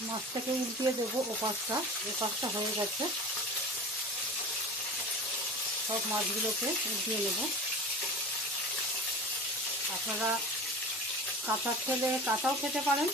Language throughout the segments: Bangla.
মাছটাকে উল্টিয়ে দেবো ও পাশটা ও পাশটা হয়ে গেছে। সব মাছগুলোকে উল্টিয়ে নেব। আপনারা কাঁচা খেলে কাঁচাও খেতে পারেন।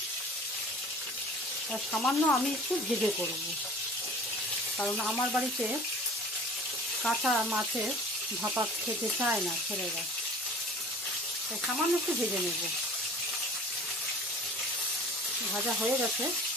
আর সামান্য আমি একটু ভেজে করব। কারণ আমার বাড়িতে কাঁচা মাছের ভাপা খেতে চায় না ছেলেরা। তাই সামান্য একটু ভেজে নেব। ভাজা হয়ে গেছে।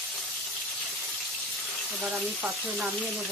এবার আমি পাত্রে নামিয়ে নেব।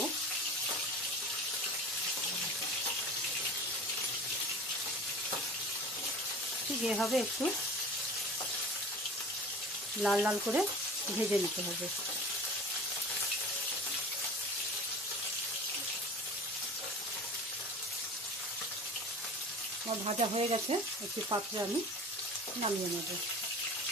ঠিক এভাবে একটু লাল লাল করে ভেজে নিতে হবে। আমার ভাজা হয়ে গেছে, একটি পাত্রে আমি নামিয়ে নেব।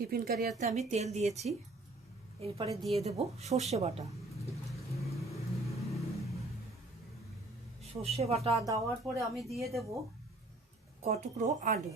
টিফিন ক্যারিয়ারতে আমি তেল দিয়েছি। এরপরে দিয়ে দেব সর্ষে বাটা। সর্ষে বাটা দেওয়ার পরে আমি দিয়ে দেব কটুকরো আলু।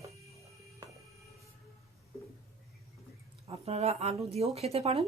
আপনারা আলু দিয়েও খেতে পারেন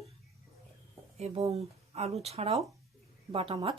এবং আলু ছাড়াও বাটা মাছ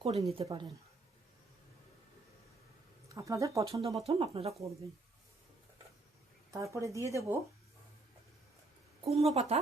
করে নিতে পারেন। আপনাদের পছন্দ মতন আপনারা করবেন। তারপরে দিয়ে দেব কুমড়ো পাতা।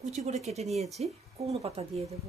কুচি করে কেটে নিয়েছি, কুমড়ো পাতা দিয়ে দেব।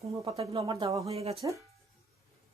কুমড়ো পাতাগুলো আমার দেওয়া হয়ে গেছে।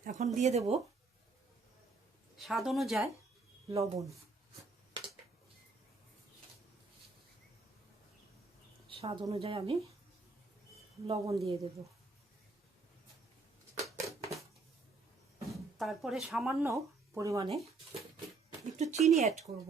এখন দিয়ে দেব স্বাদ অনুযায়ী লবণ। স্বাদ অনুযায়ী আমি লবণ দিয়ে দেব। তারপরে সামান্য পরিমাণে একটু চিনি অ্যাড করব।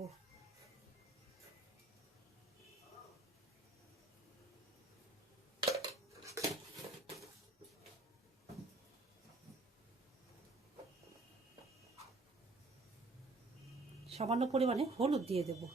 সামান্য পরিমাণে হলুদ দিয়ে দেবো।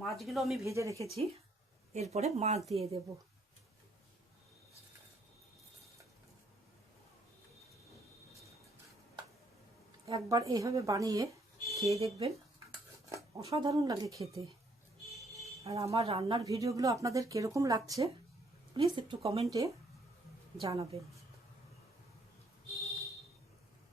মাছগুলো আমি ভেজে রেখেছি, এরপরে মাছ দিয়ে দেব। একবার এইভাবে বানিয়ে খেয়ে দেখবেন। অসাধারণ লাগে খেতে। আর আমার রান্নার ভিডিওগুলো আপনাদের কীরকম লাগছে প্লিজ একটু কমেন্টে জানাবেন।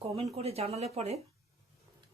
কমেন্ট করে জানালে পরে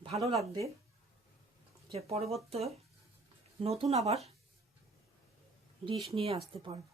ভালো লাগবে যে পরবর্তী নতুন আবার ডিশ নিয়ে আসতে পারব।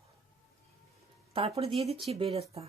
তারপরে দিয়ে দিচ্ছি বেরেস্তা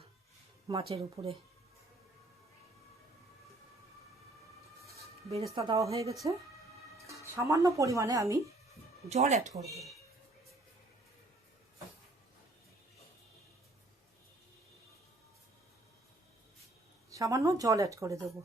মাছের উপরে। বেরেস্তা দেওয়া হয়ে গেছে। সামান্য পরিমাণে আমি জল অ্যাড করব। সামান্য জল অ্যাড করে দেবো।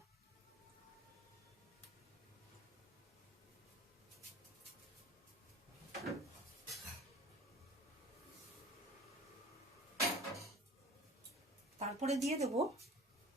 তারপরে দিয়ে দেব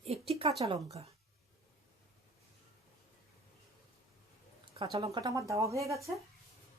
একটি কাঁচা লঙ্কা। কাঁচা লঙ্কাটা আমার দেওয়া হয়ে গেছে।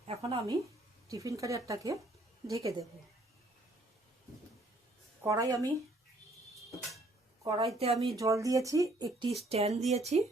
এখন আমি টিফিন ক্যারিয়ারটাকে ঢেকে দেব। কড়াই আমি, কড়াইতে আমি জল দিয়েছি, একটি স্ট্যান্ড দিয়েছি।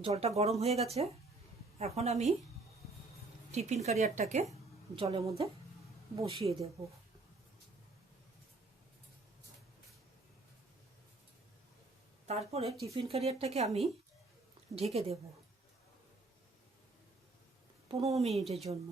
জলটা গরম হয়ে গেছে। এখন আমি টিফিন ক্যারিয়ারটাকে জলের মধ্যে বসিয়ে দেবো। তারপরে টিফিন ক্যারিয়ারটাকে আমি ঢেকে দেব। পনেরো মিনিটের জন্য।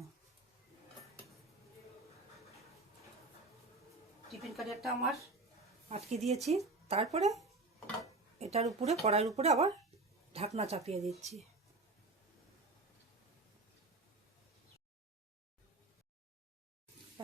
টিফিন ক্যারিয়ারটা আমার আটকে দিয়েছি। তারপরে এটার উপরে, কড়াইয়ের উপরে আবার ঢাকনা চাপিয়ে দিচ্ছি।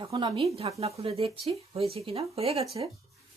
এখন আমি ঢাকনা খুলে দেখছি, হয়েছে কিনা? হয়ে গেছে।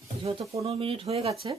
যেহেতু পনেরো মিনিট হয়ে গেছে।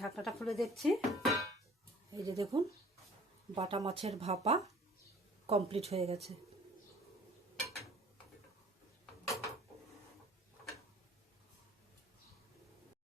ঢাকনাটা খুলে দেখছি। এই যে দেখুন বাটা মাছের ভাপা কমপ্লিট হয়ে গেছে।